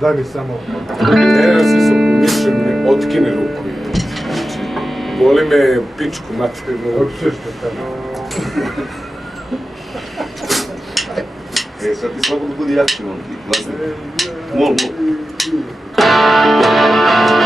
daj mi samo... Ne, ja sam sam više mi otkine ruku. Voli me pičku materinu. Hoćeš što tamo. E, sad ti slobodno budi jači, molim ti. glasno. Mol, mol. E,